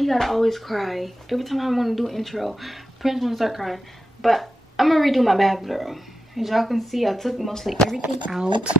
you gotta always cry? Every time I want to do intro, Prince wanna start crying. But I'm gonna redo my bathroom. As y'all can see, I took mostly everything out.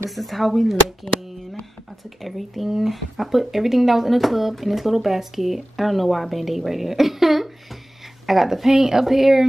This is how we looking. I took everything. I put everything that was in the tub in this little basket. I don't know why I band-aid right here. I got the paint up here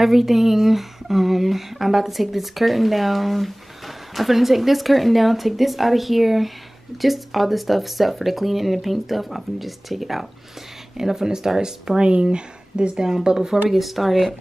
everything um i'm about to take this curtain down i'm gonna take this curtain down take this out of here just all the stuff except for the cleaning and the paint stuff i'm gonna just take it out. And i'm gonna start spraying this down. But before we get started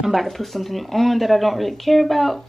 i'm about to put something on that i don't really care about.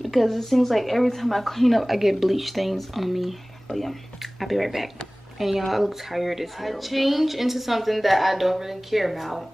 Because it seems like every time i clean up i get bleach stains on me. But yeah i'll be right back. And y'all I look tired as hell. I change into something that I don't really care about.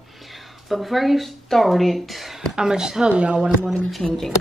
But before I get started, I'm gonna tell y'all what I'm gonna be changing.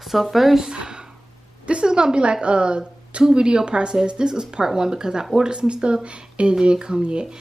So first, this is gonna be like a two video process. This is part one because I ordered some stuff and it didn't come yet.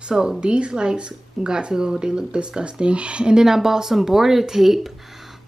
So these lights got to go, they look disgusting. And then I bought some border tape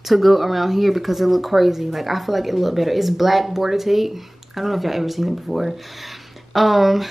to go around here because it looked crazy. Like I feel like it looked better. It's black border tape. I don't know if y'all ever seen it before. Um,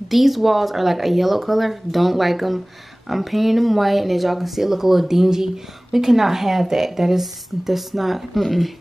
these walls are like a yellow color. Don't like them. I'm painting them white and as y'all can see it look a little dingy. We cannot have that. That is that's not mm -mm.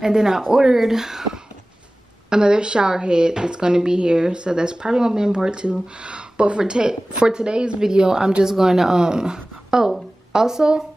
And then I ordered another shower head that's gonna be here. So that's probably gonna be in part two. But for for today's video, I'm just gonna um oh also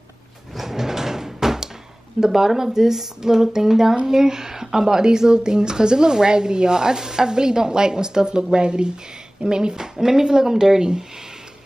the bottom of this little thing down here I bought these little things because it look raggedy y'all I, I really don't like when stuff look raggedy it made me it made me feel like I'm dirty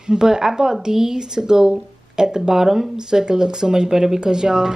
but i bought these to go at the bottom so it could look so much better because y'all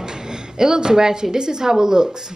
it looks ratchet. This is how it looks.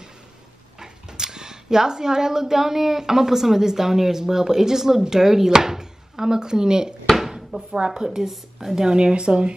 Y'all see how that look down there? I'm gonna put some of this down there as well but it just looked dirty. Like i'm gonna clean it before i put this down there. So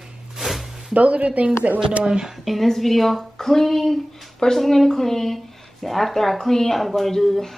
those are the things that we're doing in this video. Cleaning first i'm gonna clean. Then after i clean i'm gonna do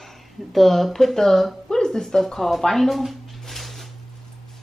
the put the what is this stuff called? Vinyl?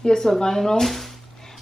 Yes a vinyl.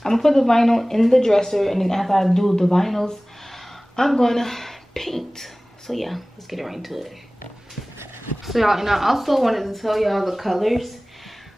I'm gonna put the vinyl in the dresser and then after I do the vinyls, I'm gonna paint. So yeah, let's get right into it. So y'all, and I also wanted to tell y'all the colors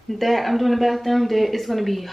that I'm doing the bathroom. That it's gonna be,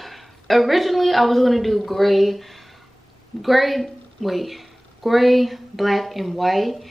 originally I was gonna do gray, gray, wait, gray, black, and white.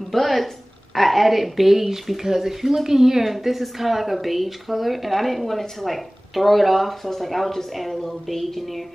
But I added beige because if you look in here, this is kind of like a beige color and I didn't want it to like throw it off so it's like i would just add a little beige in there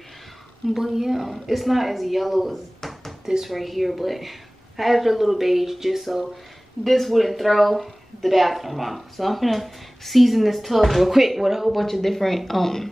but yeah it's not as yellow as this right here but i added a little beige just so this wouldn't throw the bathroom off so i'm gonna season this tub real quick with a whole bunch of different um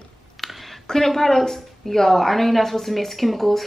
cleaning products y'all i know you're not supposed to mix chemicals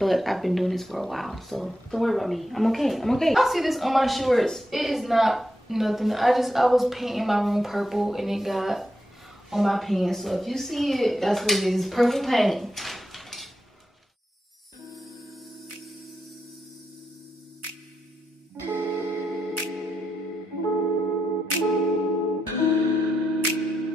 but I've been doing this for a while, so don't worry about me. I'm okay, I'm okay. I see this on my shorts. It is not nothing. I just, I was painting my room purple and it got on my pants. So if you see it, that's what it is. Purple paint.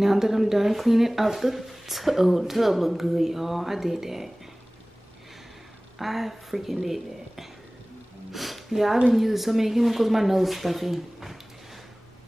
Now that i'm done cleaning up the tub tub look good y'all. I did that. I freaking did that. Yeah i've been using so many chemicals my nose stuffy.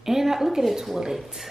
And I, look at the toilet.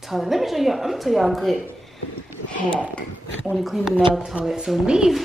Toilet. Let me show y'all i'm gonna tell y'all a good hack when cleaning the toilet. So these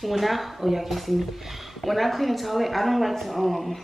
when i oh y'all can see me. When i clean the toilet i don't like to um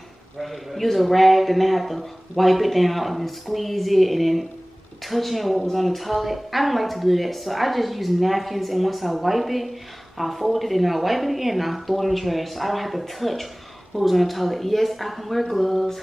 use a rag and then have to wipe it down and then squeeze it and then touching what was on the toilet. I don't like to do that. So I just use napkins and once I wipe it, I'll fold it and I'll wipe it again and I'll throw it in the trash. So I don't have to touch what was on the toilet. Yes, I can wear gloves,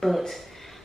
but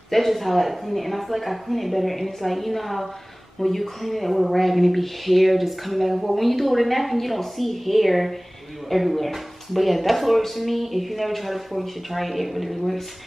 that's just how I clean it. And I feel like I clean it better. And it's like, you know how when you clean it with a rag and it be hair just coming back and forth. When you do it with a napkin, you don't see hair everywhere. But yeah, that's what works for me. If you never tried it before, you should try it. It really works.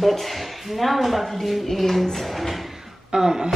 But now what I'm about to do is um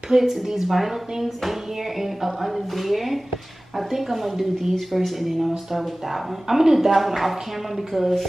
put these vinyl things in here and up under there. I think I'm gonna do these first and then I'm gonna start with that one. I'm gonna do that one off camera because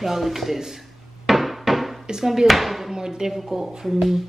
y'all look at this. It's gonna be a little bit more difficult for me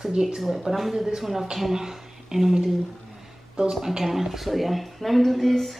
to get to it. But I'm gonna do this one off camera and I'm gonna do those on camera. So yeah, let me do this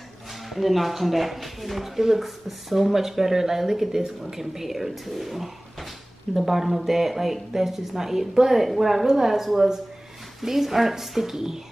and then I'll come back. It looks so much better. Like look at this one compared to the bottom of that. Like that's just not it. But what I realized was these aren't sticky,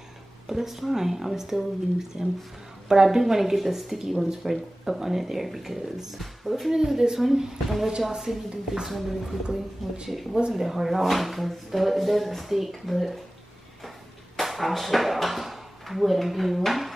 but that's fine. I'm still use them. But I do want to get the sticky ones for up under there because we're gonna do this one and let y'all see me do this one really quickly, which it wasn't that hard at all because it doesn't stick, but I'll show y'all what I'm doing.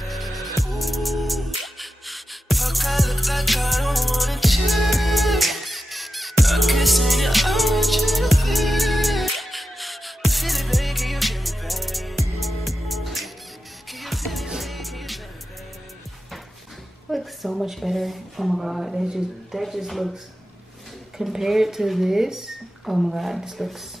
Oh my god, this looks.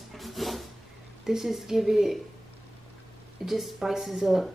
This just give it. It just spices up.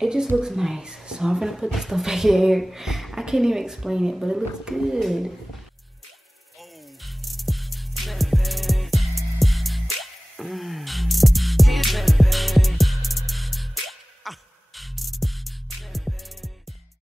It just looks nice. So I'm gonna put this stuff back here. I can't even explain it, but it looks good.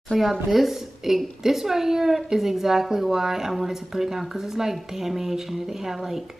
So y'all, this it, this right here is exactly why I wanted to put it down because it's like damaged and they have like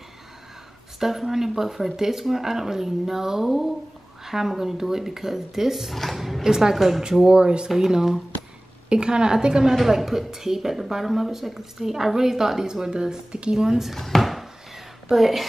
stuff on it. But for this one, I don't really know how I'm gonna do it because this is like a drawer, so you know. It kind of, I think I'm gonna have to like put tape at the bottom of it so I can stay. I really thought these were the sticky ones. But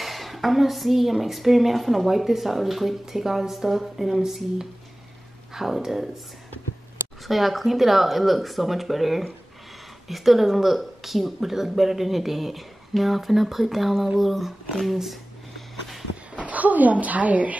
I'm gonna see, I'm gonna experiment. I'm gonna wipe this out really quick, take all this stuff, and I'm gonna see how it does. So yeah, I cleaned it out. It looks so much better. It still doesn't look cute, but it looks better than it did. Now I'm gonna put down my little things. Oh yeah, I'm tired.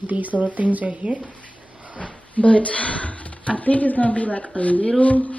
These little things right here. But I think it's gonna be like a little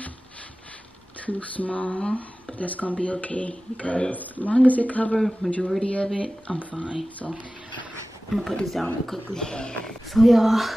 too small, but that's gonna be okay because as long as it cover majority of it, I'm fine. So I'm gonna put this down real quickly. So y'all,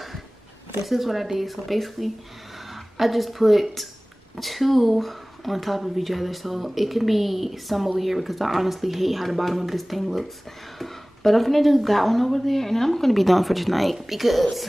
this is what I did. So basically, I just put two on top of each other. So it can be some over here because I honestly hate how the bottom of this thing looks. But I'm gonna do that one over there and I'm gonna be done for tonight because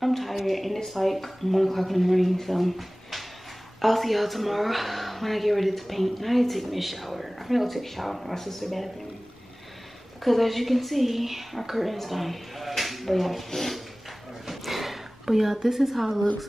I'm tired and it's like one o'clock in the morning. So I'll see y'all tomorrow when I get ready to paint. And I need to take me a shower. I'm gonna go take a shower in my sister's bathroom. Because as you can see, our curtain is done. But yeah. But yeah, this is how it looks.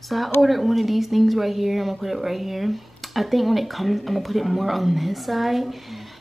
So I ordered one of these things right here. I'm gonna put it right here. I think when it comes, I'm gonna put it more on this side.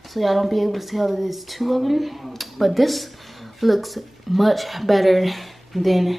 So y'all don't be able to tell that there's two of them. But this looks much better than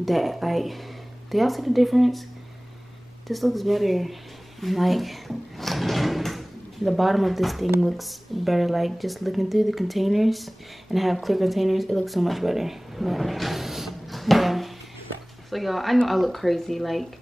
that. Like, do y'all see the difference? This looks better. And like, the bottom of this thing looks better. Like, just looking through the containers and I have clear containers, it looks so much better. But, yeah. So y'all, I know I look crazy. Like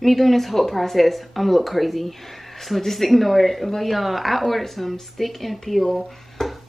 me doing this whole process, I'm gonna look crazy. So just ignore it. But y'all, I ordered some stick and peel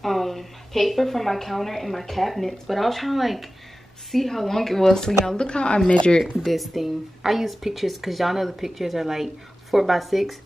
um paper for my counter and my cabinets. But I was trying to like see how long it was. So y'all look how I measured this thing. I use pictures because y'all know the pictures are like four by six.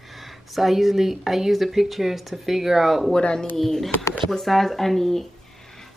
So I usually, I use the pictures to figure out what I need, what size I need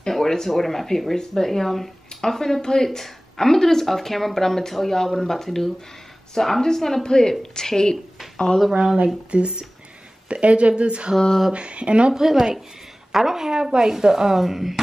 in order to order my papers. But um, I'm gonna put, I'm gonna do this off camera, but I'm gonna tell y'all what I'm about to do. So I'm just gonna put tape all around like this, the edge of this hub. And I'll put like, I don't have like the, um,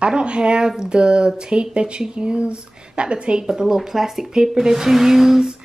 I don't have the tape that you use. Not the tape, but the little plastic paper that you use.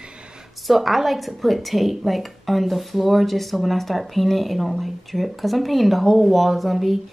So I like to put tape like on the floor just so when I start painting, it don't like drip. Because I'm painting the whole wall be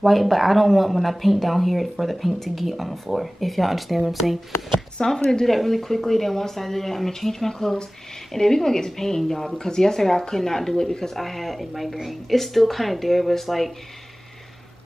white, but I don't want when I paint down here for the paint to get on the floor, if y'all understand what I'm saying. So I'm gonna do that really quickly. Then once I do that, I'm gonna change my clothes. And then we're gonna get to painting, y'all, because yesterday I could not do it because I had a migraine. It's still kind of there, but it's like,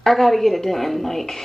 I gotta get it done. Like,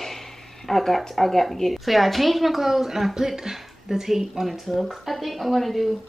I got, to, I got to get it. So yeah, I changed my clothes and I put the tape on the tub. I think I'm gonna do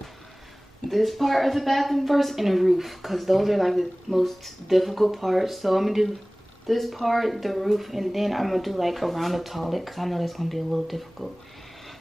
this part of the bathroom first and the roof because those are like the most difficult parts. So I'm gonna do this part, the roof, and then I'm gonna do like around the toilet because I know that's gonna be a little difficult.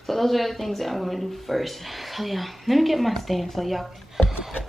So those are the things that I'm gonna do first. So yeah, let me get my stand so y'all can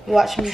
watch me.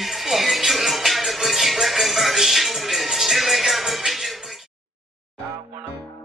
I wanna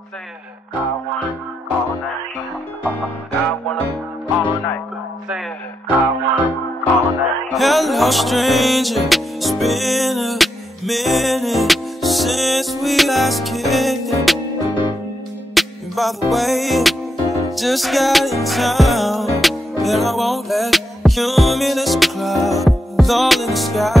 just got in town. And I won't let cumulus clouds all in the sky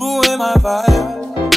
ruin my vibe.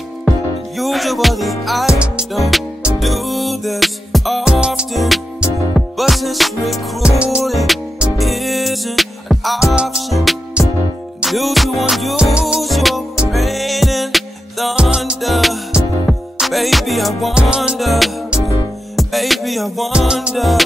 Usually I don't do this often, but since recruiting isn't an option, due to unusual rain and thunder, baby I wonder, baby I wonder,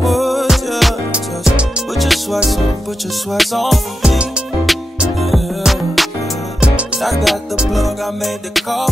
would you just put your sweats on, put your sweats on me? Yeah. I got the plug, I made the call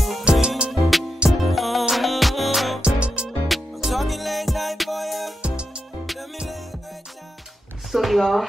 uh-huh. night for me a. So y'all,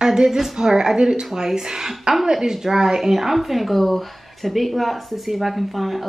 I did this part. I did it twice. I'm gonna let this dry and I'm gonna go to Big Lots to see if I can find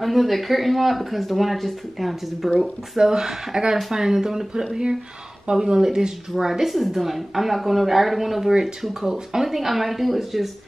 uh, another curtain rod because the one I just took down just broke. So I gotta find another one to put up here while we gonna let this dry. This is done. I'm not going over. I already went over it two coats. Only thing I might do is just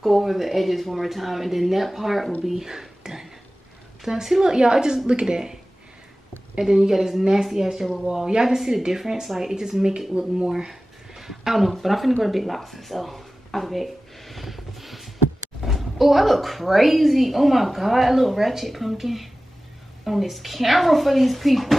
go over the edges one more time and then that part will be done. Done. See, look, y'all. Just look at that. And then you got this nasty ass yellow wall. Y'all can see the difference. Like it just make it look more. I don't know, but I'm finna go to Big Lots. So I'll be back. Oh, I look crazy. Oh my god, a little ratchet pumpkin on this camera for these people.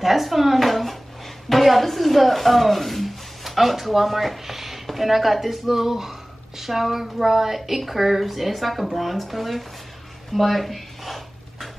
That's fine though. But y'all, this is the um I went to Walmart and I got this little shower rod. It curves and it's like a bronze color. But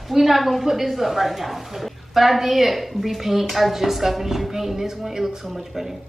we're not gonna put this up right now. But I did repaint. I just got finished repainting this one. It looks so much better.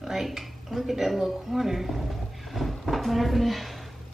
Like, look at that little corner. I'm gonna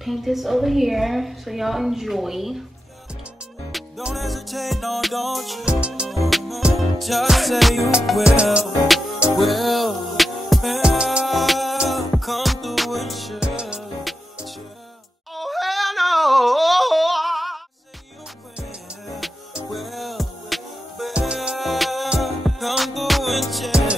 paint this over here so y'all enjoy. Don't hesitate, no, don't you? Just say you will, will.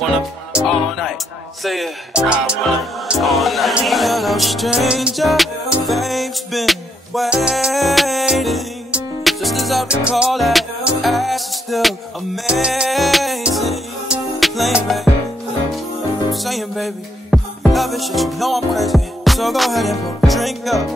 Wanna all night. Say it. I wanna all night. Hello, stranger. Fame's been waiting. Just as I recall that ass is still amazing. Playing, baby. Saying, baby. Love it, shit, you know I'm crazy. So go ahead and a drink up.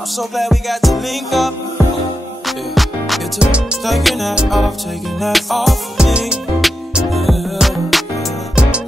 I'm so glad we got to link up. Yeah, a taking that off, taking that off of me.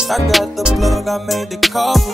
I got the plug, I made the call for.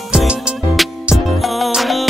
Mm-hmm.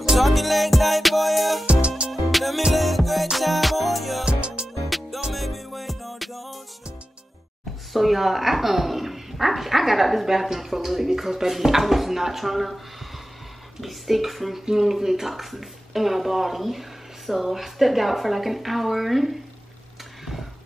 I'm talking late night for you. Let me a great time on you. Don't make me wait, no, don't you? So y'all, I um I, I got out this bathroom for good because baby I was not trying to be sick from fumes and toxins in my body. So I stepped out for like an hour.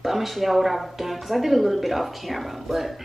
But I'm gonna show y'all what I've done because I did a little bit off camera, but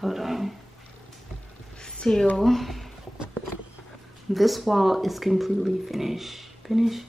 hold on. Still, this wall is completely finished. Finished.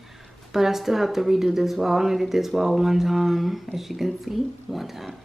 But I still have to redo this wall. I only did this wall one time, as you can see, one time.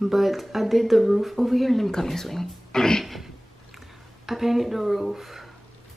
But I did the roof over here. Let me come this way. I painted the roof.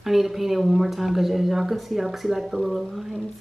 I need to paint it one more time because as y'all can see, y'all can see like the little lines.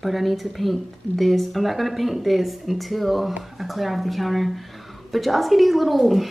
But I need to paint this. I'm not gonna paint this until I clear off the counter. But y'all see these little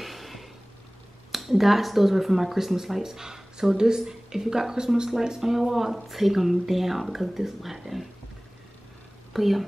dots? Those were from my Christmas lights. So this, if you got Christmas lights on your wall, take them down because this will happen. But yeah.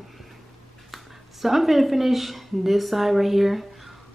So I'm gonna finish this side right here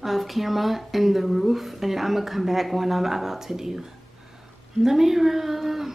of camera and the roof and then I'm gonna come back when I'm about to do the mirror.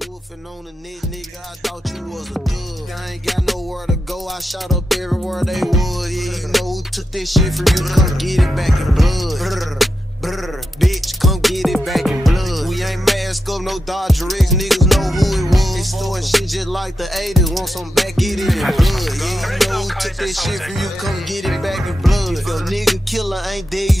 On net, nigga. I thought you was a dub. I ain't got nowhere to go. I shot up everywhere they would. Yeah, you know who took this shit from you. Come get it back in blood. Brr, brr, bitch, come get it back in blood. We ain't mask up, no Dodger X. Niggas know who it was. It's throwing shit just like the 80s. Want some back, get it in blood. Yeah, you know who took this shit from you. Come get it back in blood. If your nigga killer ain't dead, you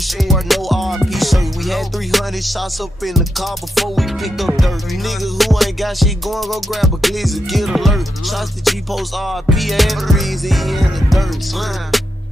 should wear no RP shirt. We had 300 shots up in the car before we picked up dirt. Niggas who ain't got shit going, go grab a glizzy, get alert. Shots to G-Post RP and the reason he in the dirt.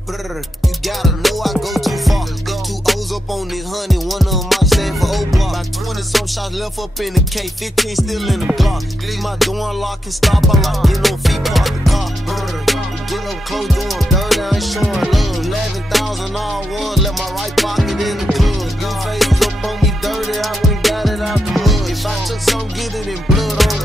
Brr, you gotta know I go too far. O's up on this honey, one of them might stand for O block. About 20 some shots left up in the K, 15 still in the block. Leave my door unlocked and stop, I like get on feet, park the car. Brr, get up close, doing dirty, I ain't showing love. 11,000 all one, let my right pocket in the club. Good faces up on me dirty, I went got it out the mud. If I took some, get it in blood, I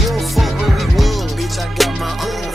don't fuck where we was. Bitch, I got my own,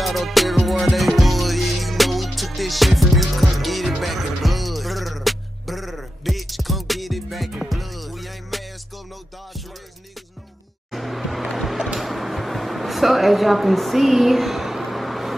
you know who took this shit from you, come get it back in blood. Brr, brr, bitch, come get it back in blood. We ain't mask up, no niggas. So as y'all can see,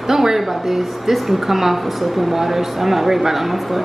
don't worry about this. This can come off with soap and water, so I'm not worried about it on my floor.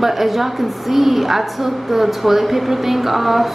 But as y'all can see, I took the toilet paper thing off.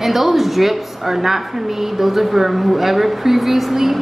And those drips are not for me. Those are for whoever previously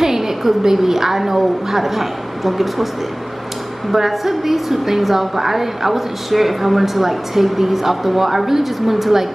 painted. Because baby, I know how to paint. Don't get it twisted. But I took these two things off. But I didn't I wasn't sure if I wanted to like take these off the wall. I really just wanted to like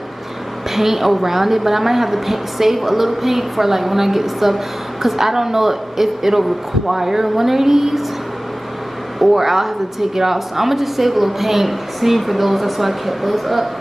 paint around it but i might have to paint, save a little paint for like when i get stuff because i don't know if it'll require one of these or i'll have to take it off so i'm gonna just save a little paint same for those that's why i kept those up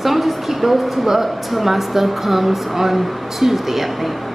so i'm gonna just keep those two up till my stuff comes on tuesday i think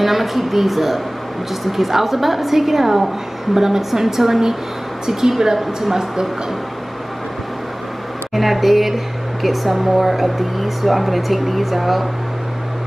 and i'm gonna keep these up just in case i was about to take it out but i'm like something telling me to keep it up until my stuff comes and i did get some more of these so i'm gonna take these out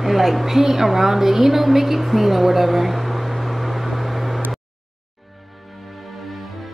and like paint around it you know make it clean or whatever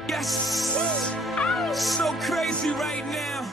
Yes! I'm so crazy right now.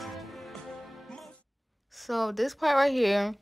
so this part right here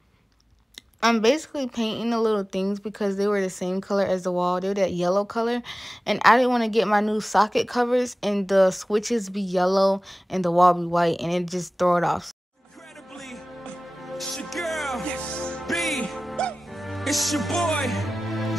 i'm basically painting the little things because they were the same color as the wall they were that yellow color and i didn't want to get my new socket covers and the switches be yellow and the wall be white and it just throw it off Incredibly, it's your girl, B. It's your boy,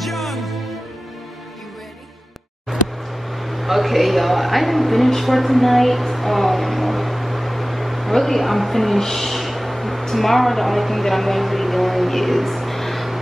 Young. You ready? Okay, y'all, I am finished for tonight. Um, really, I'm finished. Tomorrow, the only thing that I'm going to be doing is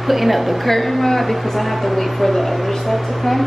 putting up the curtain rod because I have to wait for the other stuff to come.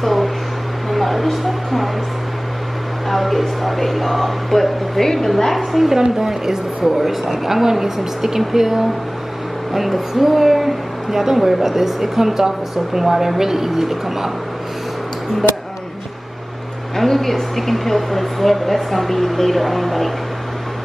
So, when my other stuff comes, I'll get started, y'all. But the very, the last thing that I'm doing is the floors. Like, I'm going to get some sticking peel on the floor. Y'all don't worry about this. It comes off with soap and water. Really easy to come off. But um, I'm gonna get stick and peel for the floor, but that's gonna be later on, like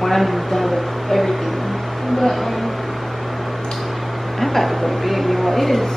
when I'm done with everything. But um, Got to. It is.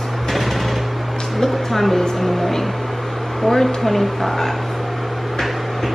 Look what time it is in the morning. 4:25.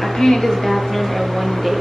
I painted this bathroom in one day.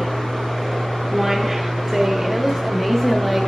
One day, and it looks amazing. Like,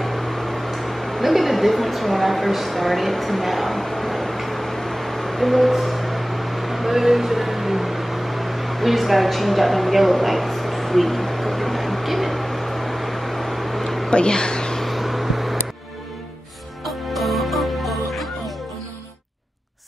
look at the difference from when I first started to now. Like, it looks amazing. We just gotta change out them yellow lights. We. But yeah.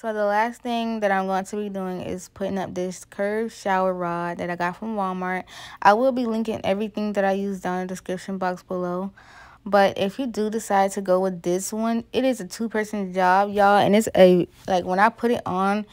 So the last thing that I'm going to be doing is putting up this curved shower rod that I got from Walmart. I will be linking everything that I use down in the description box below. But if you do decide to go with this one, it is a two-person job, y'all. And it's a, like, when I put it on,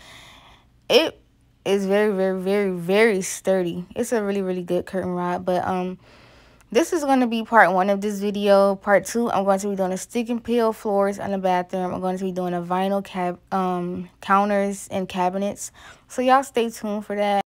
it is very, very, very, very sturdy. It's a really, really good curtain rod. But, um, this is going to be part one of this video. Part two, I'm going to be doing a stick and peel floors in the bathroom. I'm going to be doing a vinyl cab um, counters and cabinets. So y'all stay tuned for that.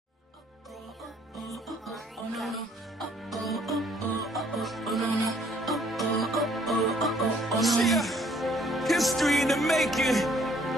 History in the making,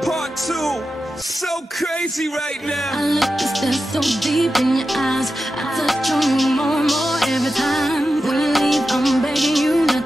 part two. So crazy right now. I look stare so deep in your eyes. I touch on you more and more every time. You leave, I'm begging you not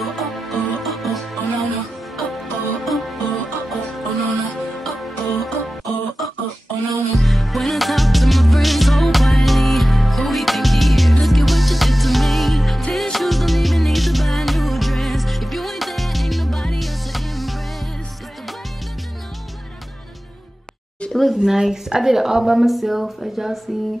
nice. I did it all by myself, as y'all see.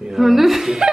You, From know, the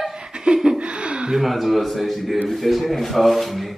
you might as well say she did because she didn't call for me.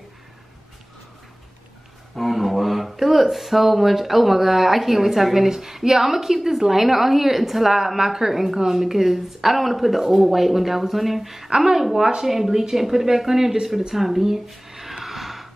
I don't know why. It looks so much. Oh my god, I can't wait till I you. finish. Yeah, I'm gonna keep this liner on here until I my curtain come because I don't want to put the old white one that was on there. I might wash it and bleach it and put it back on there just for the time being.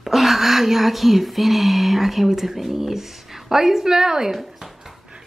But, oh my god, yeah, I can't finish. I can't wait to finish. Why are you smiling?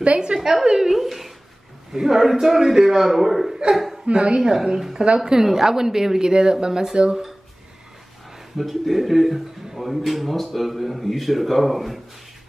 Thanks for helping me. You already told me you did all the work. No, you helped me because I couldn't. I wouldn't be able to get that up by myself. but you did it. Well, you did most of it. You should have called me.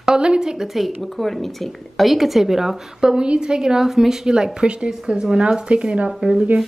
Oh, let me take the tape. Recorded me take it. Oh, you could tape it off. But when you take it off, make sure you like push this because when I was taking it off earlier,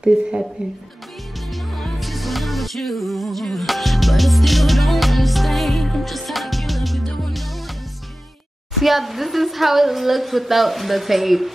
this happened. So yeah, this is how it looks without the tape.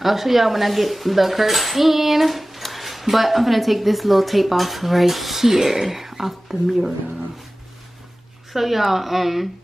I'll show y'all when I get the curtain. But I'm gonna take this little tape off right here, off the mirror. So y'all, um,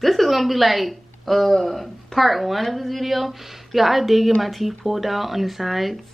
this is gonna be like uh part one of this video. Yeah, I did get my teeth pulled out on the sides.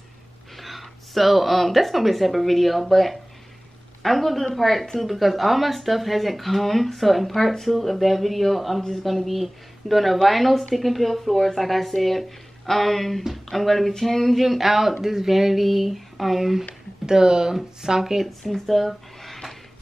So um that's gonna be a separate video, but I'm gonna do the part two because all my stuff hasn't come. So in part two of that video, I'm just gonna be doing a vinyl stick and peel floors, like I said. Um, I'm gonna be changing out this vanity, um, the sockets and stuff.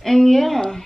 And yeah,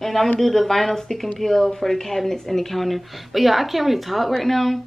and I'm gonna do the vinyl stick and peel for the cabinets and the counter. But yeah, I can't really talk right now.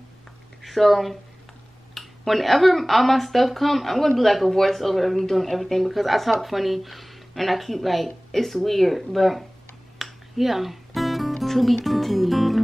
So whenever all my stuff come, I'm gonna do like a voiceover of me doing everything because I talk funny and I keep like it's weird, but yeah, to be continued.